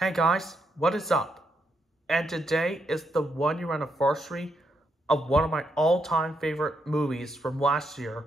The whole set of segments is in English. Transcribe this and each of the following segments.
Hey guys, what is up? And today is the one year anniversary of one of my all time favorite movies from last year.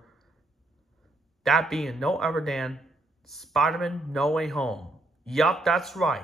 That being no other than Spider Man No Way Home. Yup, that's right.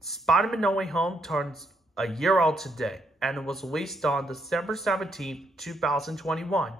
Spider Man No Way Home turns a year old today and it was released on December 17th, 2021.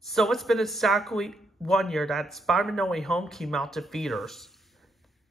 So it's been exactly one year that Spider Man No Way Home came out to theaters.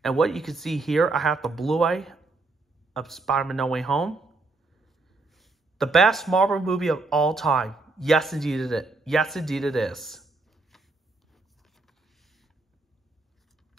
And what you can see here, I have the Blu-ray of Spider-Man No Way Home. The best Marvel movie of all time. Yes, indeed it is. Yes, indeed it is.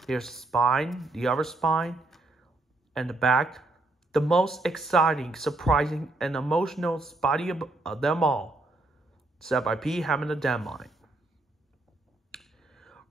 Here's the spine, the other spine, and the back. The most exciting, surprising, and emotional Spidey of them all. Said by P. Hammond of Denmark.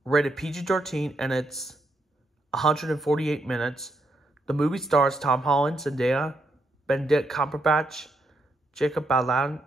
Rated PG-13, and it's 148 minutes. The movie stars Tom Holland, Zendaya, Benedict Cumberbatch, Jacob Batalon,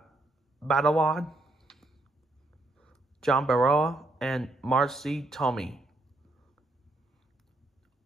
Jon Favreau, and Marcy Tomei.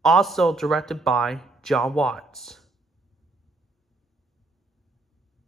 Also directed by Jon Watts.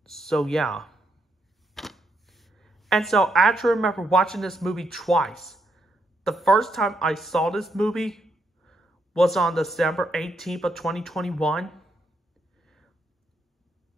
So yeah. And so I actually remember watching this movie twice. The first time I saw this movie was on December 18th of 2021.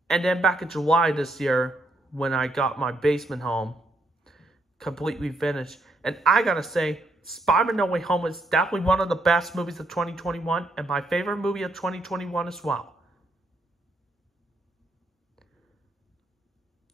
And then back in July this year, when I got my basement home completely finished. And I gotta say, Spider-Man No Way Home is definitely one of the best movies of 2021 and my favorite movie of 2021 as well.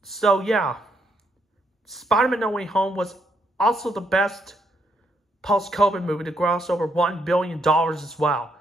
So yeah, Spider-Man No Way Home was also the best post-COVID movie to gross over $1 billion as well.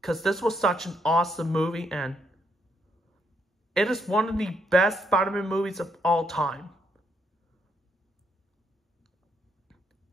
Because this was such an awesome movie and it is one of the best Spider-Man movies of all time.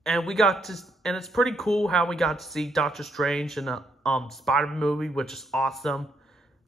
And we got to, and it's pretty cool how we got to see Doctor Strange in a um, Spider-Man movie, which is awesome.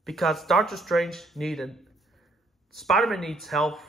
Because Doctor Strange needed, Spider-Man needs help,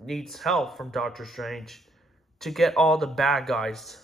needs help from Doctor Strange to get all the bad guys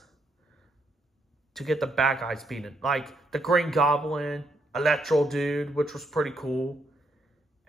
to get the bad guys beaten. Like the Green Goblin, Electro Dude, which was pretty cool.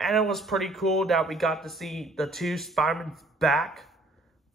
And it was pretty cool that we got to see the two Spider-Mans back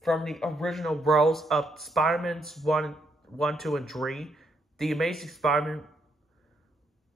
from the original roles of Spider-Man's 1, 1, 2, and 3. The Amazing Spider-Man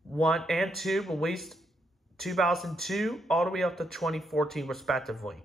1 and 2 released 2002 all the way up to 2014 respectively.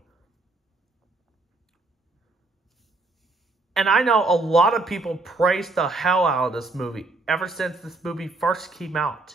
And I know a lot of people praised the hell out of this movie ever since this movie first came out.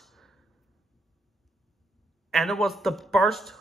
And it was the first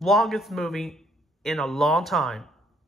longest movie in a long time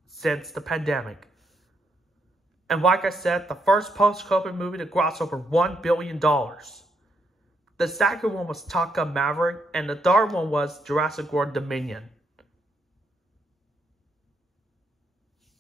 since the pandemic. And like I said, the first post-COVID movie to gross over $1 billion. The second one was Gun Maverick, and the third one was Jurassic World Dominion.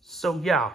So yeah.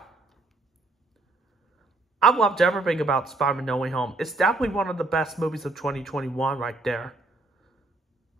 I've loved everything about Spider-Man No Way Home. It's definitely one of the best movies of 2021 right there.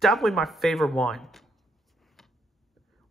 Definitely my favorite one.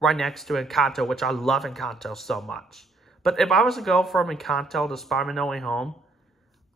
Right next to Encanto, which I love Encanto so much. But if I was to go from Encanto to Spider-Man No Way Home,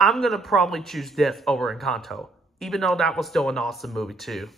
I'm going to probably choose this over Encanto. Even though that was still an awesome movie too.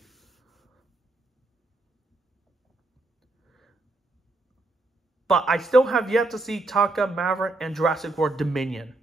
But I still have yet to see Taka, Maverick and Jurassic World Dominion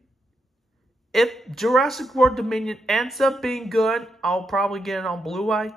if Jurassic World Dominion ends up being good, I'll probably get it on Blu-ray.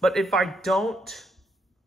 But if I don't,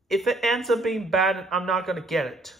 if it ends up being bad, I'm not going to get it.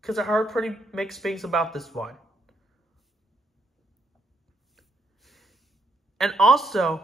Because I heard pretty mixed things about this one. And also,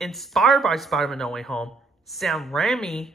inspired by Spider-Man No Way Home, Sam Raimi,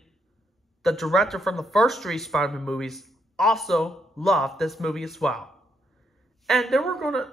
the director from the first three Spider-Man movies, also loved this movie as well. And they were going to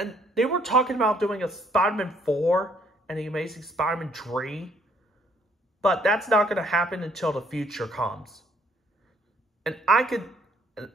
and they were talking about doing a Spider-Man 4 and the Amazing Spider-Man 3. But that's not going to happen until the future comes. And I could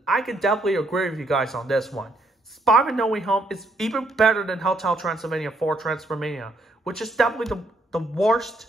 I could definitely agree with you guys on this one. Spider-Man No Way Home is even better than Hotel Transylvania 4 Transformania, which is definitely the, the worst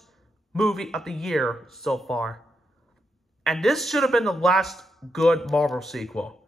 movie of the year so far. And this should have been the last good Marvel sequel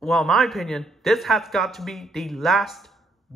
well, in my opinion, this has got to be the last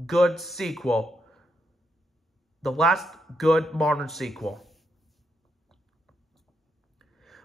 good sequel the last good modern sequel.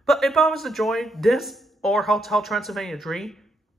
But if I was to join this or Hotel Transylvania 3,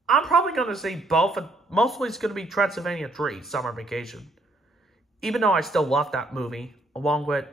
I'm probably going to say both. But mostly it's going to be Transylvania 3, Summer Vacation. Even though I still love that movie, along with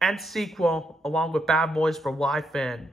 and sequel, along with Bad Boys for Life and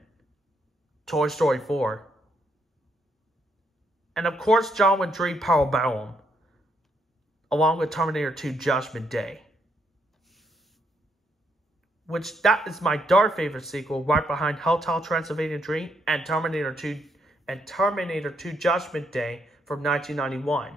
Toy Story 4. And of course, John Wick 3 Parabellum, along with Terminator 2 Judgment Day. Which that is my dark favorite sequel, right behind Hotel Transylvania Dream and Terminator 2 and Terminator 2 Judgment Day from 1991.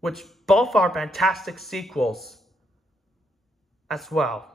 Which both are fantastic sequels as well.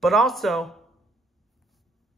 But also,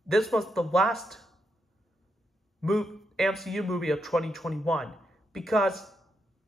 this was the last MCU movie of 2021 because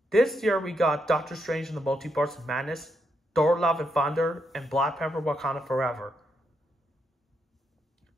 this year we got Doctor Strange and the Multiverse of Madness, Thor Love and Thunder, and Black Panther Wakanda Forever.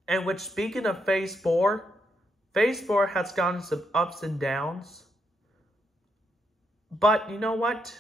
And which speaking of Phase 4, Phase 4 has gotten some ups and downs. But you know what?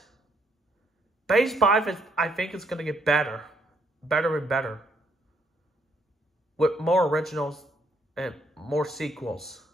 Phase 5 is I think it's gonna get better. Better and better with more originals and more sequels.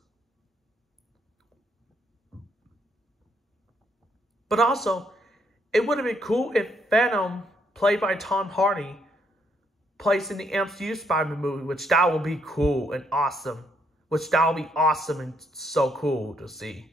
But also, it would have been cool if Venom, played by Tom Hardy, plays in the MCU Spider-Man movie, which that would be cool and awesome. Which that would be awesome and so cool to see.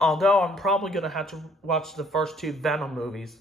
Although I'm probably going to have to watch the first two Venom movies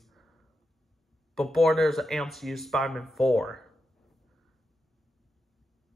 before there's an MCU Spider-Man 4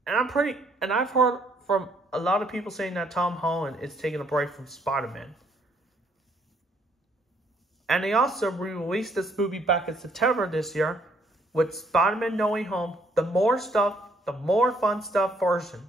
and I'm pretty, and I've heard from a lot of people saying that Tom Holland is taking a break from Spider-Man. And they also released this movie back in September this year with Spider-Man No Way Home, the more stuff, the more fun stuff version.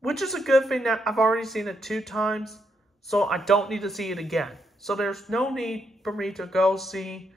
Which is a good thing that I've already seen it two times, so I don't need to see it again. So there's no need for me to go see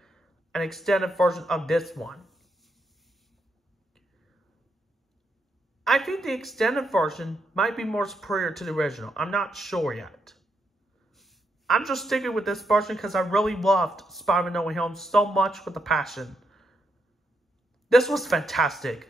an extended version of this one. I think the extended version might be more superior to the original. I'm not sure yet. I'm just sticking with this version because I really loved Spider-Man No Way Home so much with a passion. This was fantastic.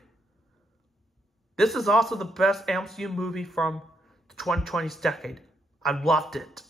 This is also the best MCU movie from the 2020s decade. I loved it.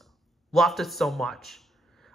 Loved it so much.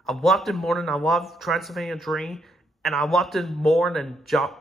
I loved it more than I loved Transylvania Dream, and I loved it more than jo-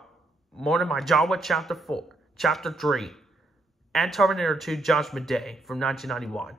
more than my Wick Chapter 4. Chapter 3, and Terminator 2 Judgment Day from 1991.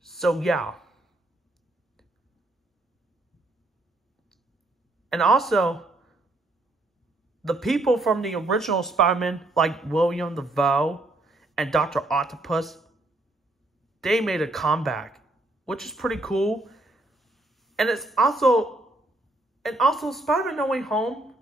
So, yeah. And also, the people from the original Spider-Man, like William Dafoe and Dr. Octopus, they made a comeback, which is pretty cool. And it's also, and also Spider-Man No Way Home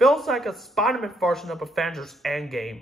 Feels like a Spider-Man version of Avengers Endgame.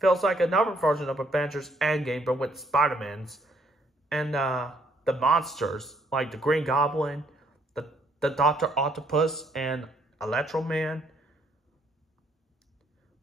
Feels like another version of Avengers Endgame, but with Spider-Mans. And uh, the monsters, like the Green Goblin, the, the Doctor Octopus, and Electro Man.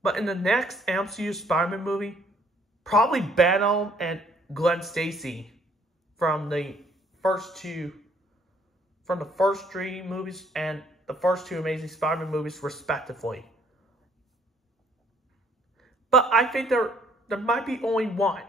But in the next MCU Spider-Man movie, probably Venom and Gwen Stacy from the first two from the first three movies and the first two Amazing Spider-Man movies respectively. But I think there there might be only one.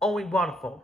Only one of them.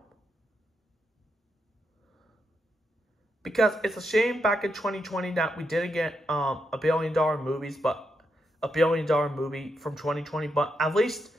Because it's a shame back in 2020 that we didn't get um, a billion dollar movies, but a billion dollar movie from 2020. But at least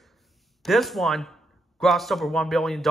this one grossed over $1 billion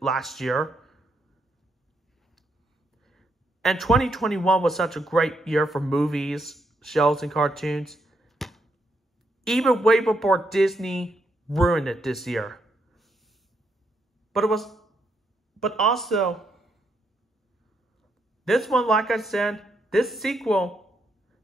last year. And 2021 was such a great year for movies, shows, and cartoons. Even way before Disney ruined it this year. But it was, but also, this one, like I said, this sequel,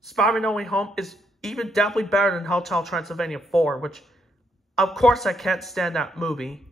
Spider-Man No Way Home, is even definitely better than Hotel Transylvania 4, which, of course, I can't stand that movie.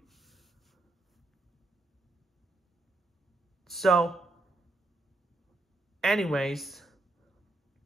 So, Anyways,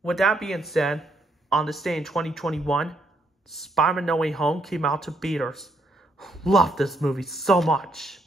with that being said, on this day in 2021, Spider-Man No Way Home came out to theaters, Love this movie so much.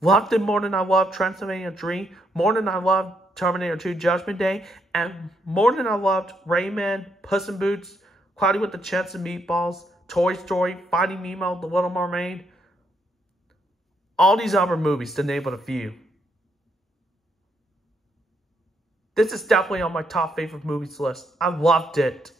Loved it more than I loved Transylvania Dream, more than I loved Terminator 2 Judgment Day, and more than I loved Rayman, Puss in Boots, Cloudy with the Chance of Meatballs, Toy Story, Finding Nemo, The Little Mermaid. All these other movies, to name but a few. This is definitely on my top favorite movies list. I loved it.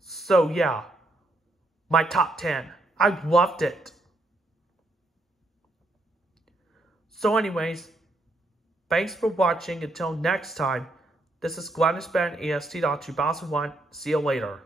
So yeah, my top 10. I loved it. So anyways, thanks for watching. Until next time, this is GalantisFan, EST.2001. See you later.